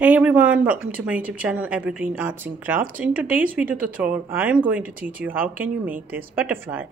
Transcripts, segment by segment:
Hey everyone, welcome to my YouTube channel Evergreen Arts and Crafts. In today's video tutorial, I am going to teach you how can you make this butterfly.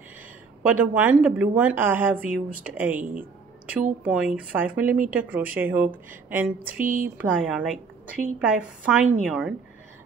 For the one, the blue one, I have used a 2.5 millimeter crochet hook and 3 ply yarn, like 3 ply fine yarn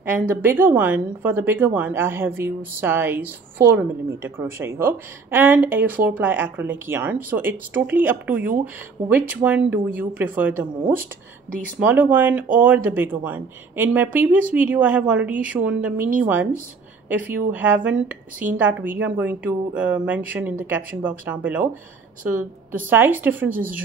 and the bigger one for the bigger one I have used size 4 millimeter crochet hook and a 4 ply acrylic yarn. So it's totally up to you which one do you prefer the most the smaller one or the bigger one. In my previous video I have already shown the mini ones. If you haven't seen that video I'm going to uh, mention in the caption box down below. So the size difference is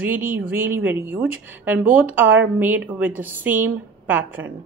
really really very huge and both are made with the same pattern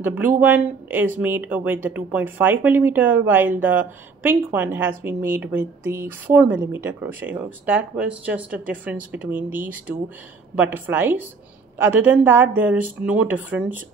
the blue one is made with the 2.5 millimeter while the pink one has been made with the 4 millimeter crochet hooks. That was just a difference between these two butterflies. Other than that, there is no difference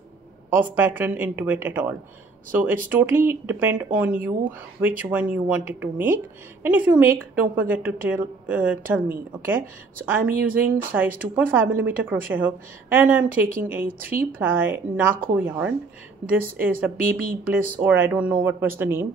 of pattern into it at all so it's totally depend on you which one you wanted to make and if you make don't forget to tell uh, tell me okay so i'm using size 2.5 millimeter crochet hook and i'm taking a three ply Nako yarn this is a baby bliss or i don't know what was the name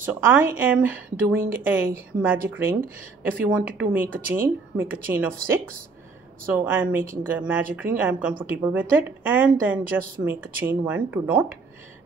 so I am doing a magic ring. If you wanted to make a chain, make a chain of six. So I am making a magic ring. I am comfortable with it. And then just make a chain one to knot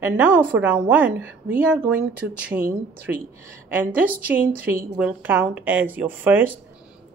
and now for round one we are going to chain three. And this chain three will count as your first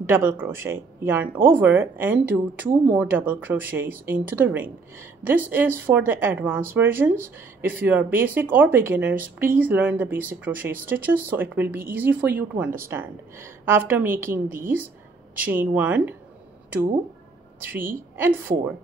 double crochet. Yarn over and do two more double crochets into the ring. This is for the advanced versions. If you are basic or beginners please learn the basic crochet stitches so it will be easy for you to understand. After making these chain one two three and four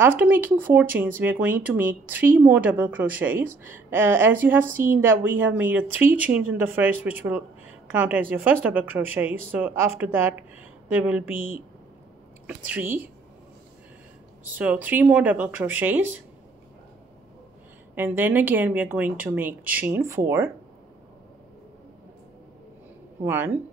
after making four chains, we are going to make three more double crochets. Uh, as you have seen that we have made a three chains in the first, which will count as your first double crochet. So after that, there will be three. So three more double crochets. And then again, we are going to make chain four. One,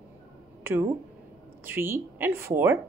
two, three, and four.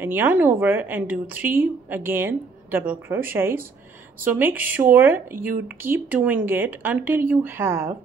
And yarn over and do three again double crochets. So make sure you keep doing it until you have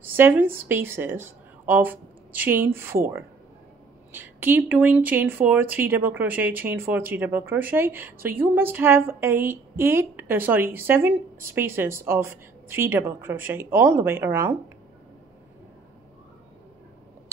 seven spaces of chain four. Keep doing chain four three double crochet chain four three double crochet. So you must have a eight uh, sorry seven spaces of three double crochet all the way around.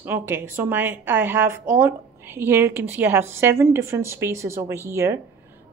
Okay so my i have all here you can see i have seven different spaces over here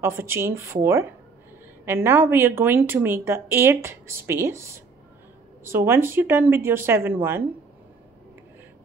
of a chain 4 and now we are going to make the 8th space. So once you're done with your 7 1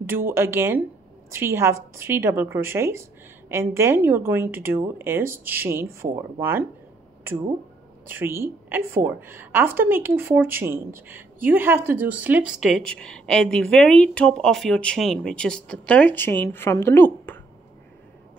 do again 3 half 3 double crochets. And then you're going to do is chain 4 1 2 3 and 4 after making 4 chains you have to do slip stitch at the very top of your chain which is the third chain from the loop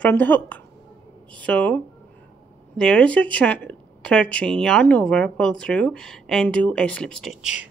from the hook. So there is your third chain yarn over pull through and do a slip stitch.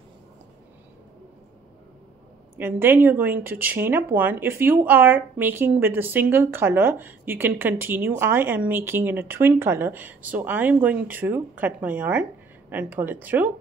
And then you're going to chain up one. If you are making with a single color you can continue. I am making in a twin color. So I am going to cut my yarn and pull it through.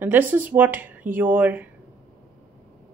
And this is what your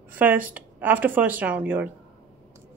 first after first round your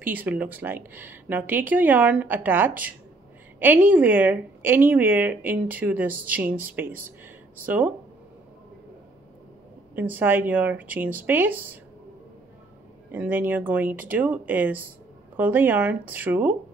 piece will looks like. Now take your yarn attach anywhere anywhere into this chain space. So inside your chain space and then you're going to do is pull the yarn through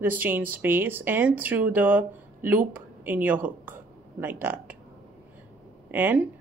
this chain space and through the loop in your hook like that. And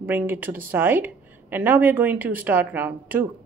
bring it to the side. And now we're going to start round two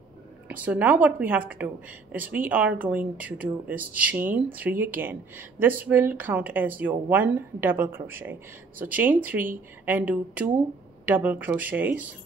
so now what we have to do is we are going to do is chain three again. This will count as your one double crochet. So chain three and do two double crochets.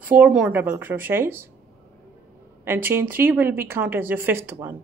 Four more double crochets. And chain three will be count as your fifth one.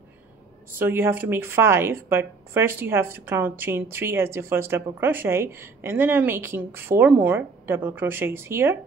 So you have to make five but first you have to count chain three as your first double crochet. And then I'm making four more double crochets here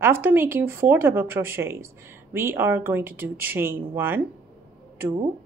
after making 4 double crochets, we are going to do chain one, two,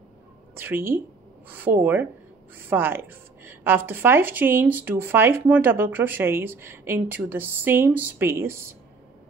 three, four, 5 after 5 chains do 5 more double crochets into the same space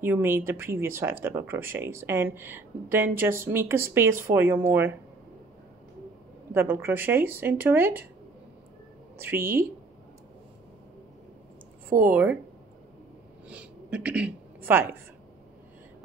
you made the previous 5 double crochets. And then just make a space for your more double crochets into it. 3 4 5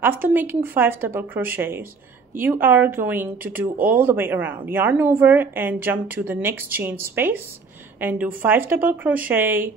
after making 5 double crochets you are going to do all the way around. Yarn over and jump to the next chain space and do 5 double crochet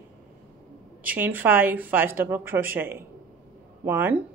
chain 5 5 double crochet. 1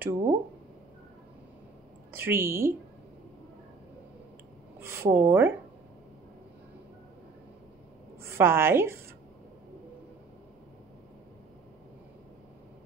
2 3 4 5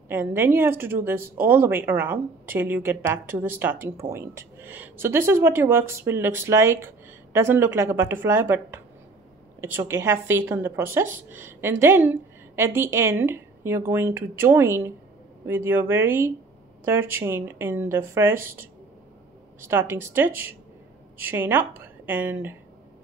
and then you have to do this all the way around till you get back to the starting point. So this is what your work will looks like. Doesn't look like a butterfly but it's okay. Have faith in the process. And then at the end you're going to join with your very third chain in the first starting stitch. Chain up and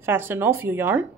fasten off your yarn.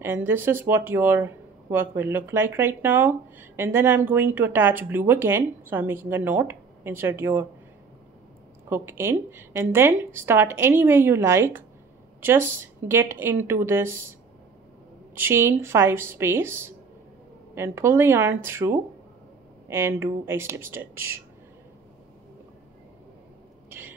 And this is what your work will look like right now. And then I'm going to attach blue again. So I'm making a knot. Insert your hook in. And then start anywhere you like. Just get into this chain 5 space and pull the yarn through and do a slip stitch.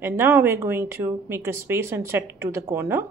And now we're going to make a space and set it to the corner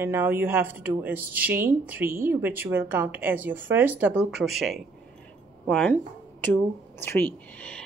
and now you have to do is chain 3 which will count as your first double crochet. One two three.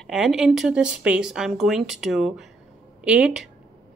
And into this space I'm going to do 8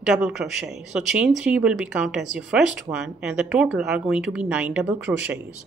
double crochet. So chain 3 will be count as your first one and the total are going to be 9 double crochets.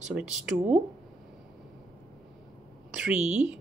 So it's 2 3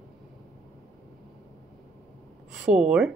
4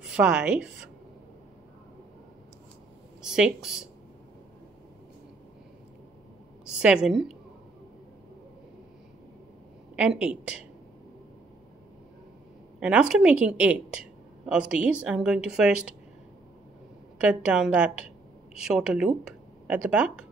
5 six, seven, and eight. And after making eight of these, I'm going to first cut down that shorter loop at the back.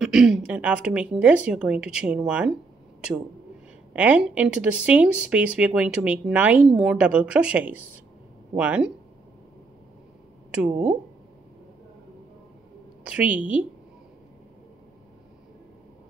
and after making this, you're going to chain one, two, and into the same space, we are going to make nine more double crochets. One, two, three,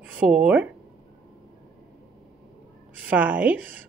four, five,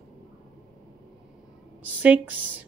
six,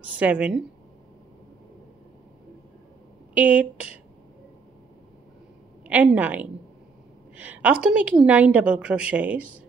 seven, eight, and nine. After making nine double crochets,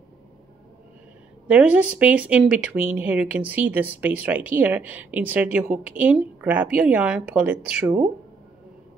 there is a space in between here. You can see this space right here. Insert your hook in grab your yarn pull it through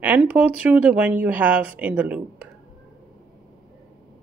and pull through the one you have in the loop.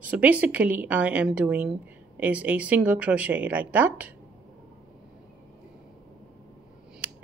So basically I am doing is a single crochet like that.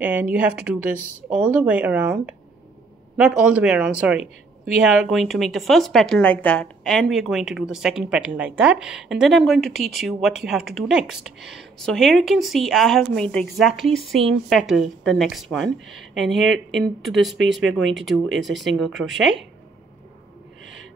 And you have to do this all the way around. Not all the way around sorry we are going to make the first petal like that and we are going to do the second petal like that and then I'm going to teach you what you have to do next. So here you can see I have made the exactly same petal the next one and here into this space we are going to do is a single crochet.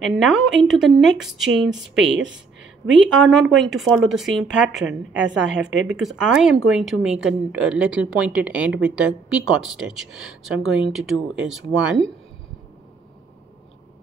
And now into the next chain space we are not going to follow the same pattern as I have did because I am going to make a, a little pointed end with the picot stitch. So I'm going to do is one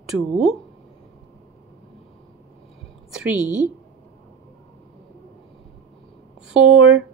two, three, four,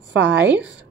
five,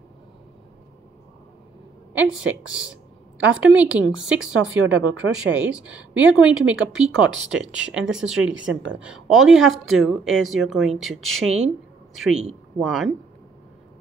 and six. After making six of your double crochets, we are going to make a picot stitch and this is really simple. All you have to do is you're going to chain three, one,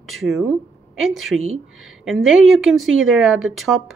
two, and three, and there you can see there are the top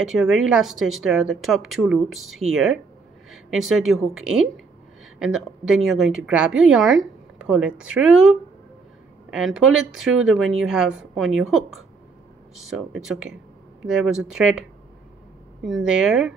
at your very last stitch there are the top two loops here. Insert your hook in and the, then you're going to grab your yarn pull it through and pull it through the one you have on your hook. So it's okay. There was a thread in there.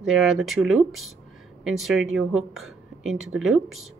There are the two loops. Insert your hook into the loops.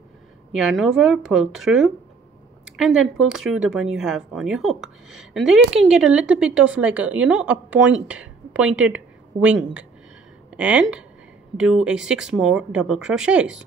Yarn over pull through and then pull through the one you have on your hook. And then you can get a little bit of like a you know a point pointed wing. And do a six more double crochets.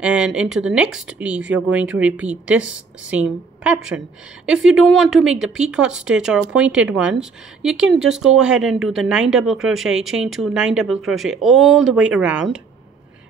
And into the next leaf you're going to repeat this same pattern. If you don't want to make the picot stitch or pointed ones you can just go ahead and do the nine double crochet chain two nine double crochet all the way around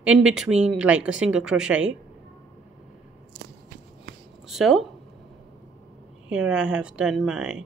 in between like a single crochet. So here I have done my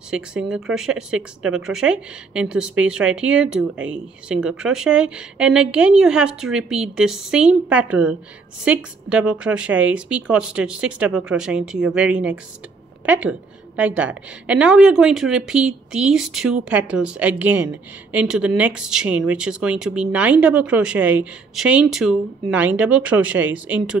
six single crochet six double crochet into space right here. Do a single crochet. And again you have to repeat this same petal six double crochets picot stitch six double crochet into your very next petal like that. And now we are going to repeat these two petals again into the next chain which is going to be nine double crochet chain two nine double crochets into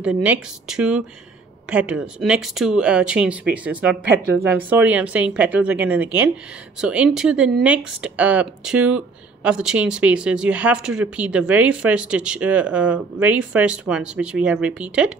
the next two petals next to uh, chain spaces not petals. I'm sorry i'm saying petals again and again. So into the next uh, two of the chain spaces you have to repeat the very first stitch uh, uh, very first ones which we have repeated.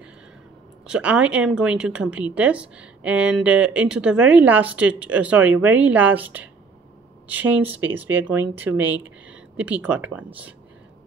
So i am going to complete this and uh, into the very last stitch uh, sorry very last chain space we are going to make the picot ones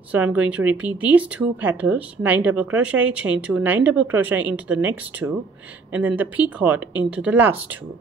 so I'm going to repeat these two petals, 9 double crochet, chain 2, 9 double crochet into the next two, and then the picot into the last two.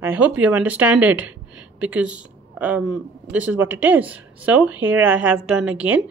I hope you understand it because um, this is what it is. So here I have done again.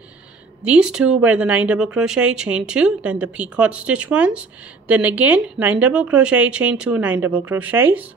These two were the 9 double crochet, chain 2, then the picot stitch ones. Then again 9 double crochet, chain 2, 9 double crochets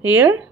here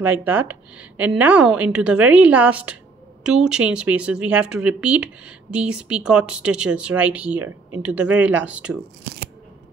like that. And now into the very last two chain spaces. We have to repeat these picot stitches right here into the very last two.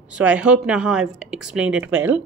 So I hope now I've explained it well.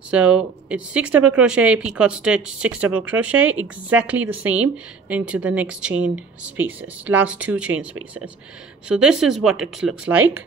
So it's six double crochet picot stitch six double crochet exactly the same into the next chain spaces last two chain spaces. So this is what it looks like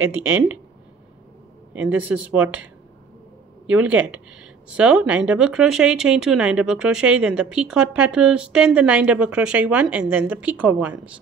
at the end. And this is what you will get so 9 double crochet, chain 2, 9 double crochet, then the picot petals, then the 9 double crochet one, and then the picot ones.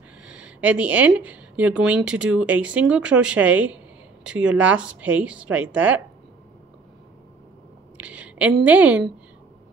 At the end, you're going to do a single crochet to your last space, right there. And then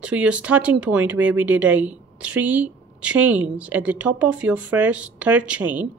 to your starting point where we did a 3 chains at the top of your first third chain,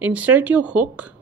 insert your hook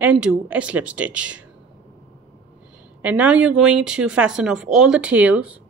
and do a slip stitch and now you're going to fasten off all the tails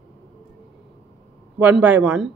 one by one.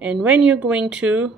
And when you're going to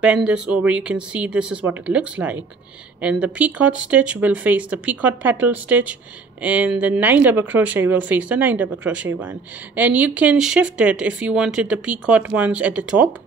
bend this over you can see this is what it looks like. And the picot stitch will face the picot petal stitch and the 9 double crochet will face the 9 double crochet one. And you can shift it if you wanted the picot ones at the top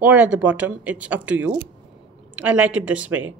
or at the bottom. It's up to you. I like it this way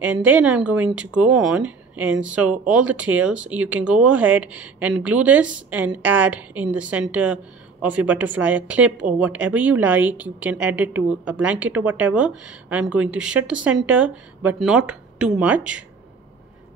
and then I'm going to go on and sew all the tails you can go ahead and glue this and add in the center of your butterfly a clip or whatever you like. You can add it to a blanket or whatever. I'm going to shut the center but not too much.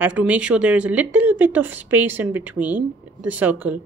I have to make sure there is a little bit of space in between the circle.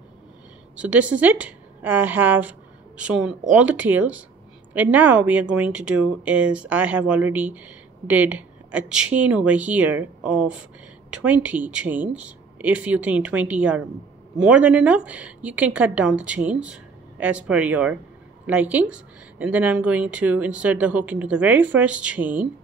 So this is it. I have sewn all the tails. And now we are going to do is I have already did a chain over here of 20 chains. If you think 20 are more than enough you can cut down the chains as per your likings. And then I'm going to insert the hook into the very first chain.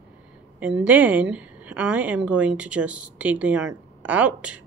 And then I am going to just take the yarn out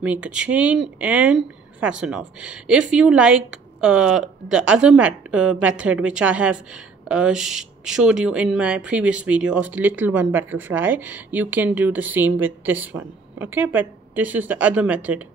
make a chain and fasten off. If you like uh, the other met uh, method which I have uh, showed you in my previous video of the little one butterfly you can do the same with this one okay? But this is the other method.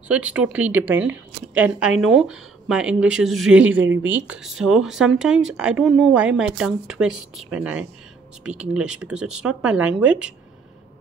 So it's totally depend. And I know my English is really very weak so sometimes I don't know why my tongue twists when I speak English because it's not my language.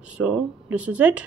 So this is it.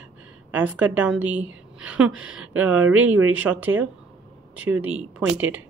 I've cut down the uh, really really short tail to the pointed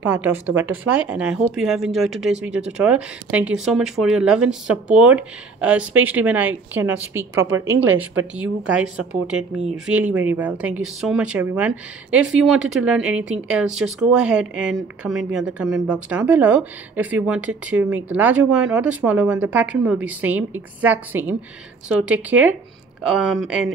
part of the butterfly and I hope you have enjoyed today's video tutorial. Thank you so much for your love and support, uh, especially when I cannot speak proper English, but you guys supported me really very well. Thank you so much everyone. If you wanted to learn anything else, just go ahead and comment me on the comment box down below. If you wanted to make the larger one or the smaller one, the pattern will be same, exact same. So take care um, and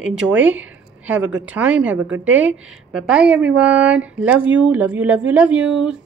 enjoy have a good time have a good day bye bye everyone love you love you love you love you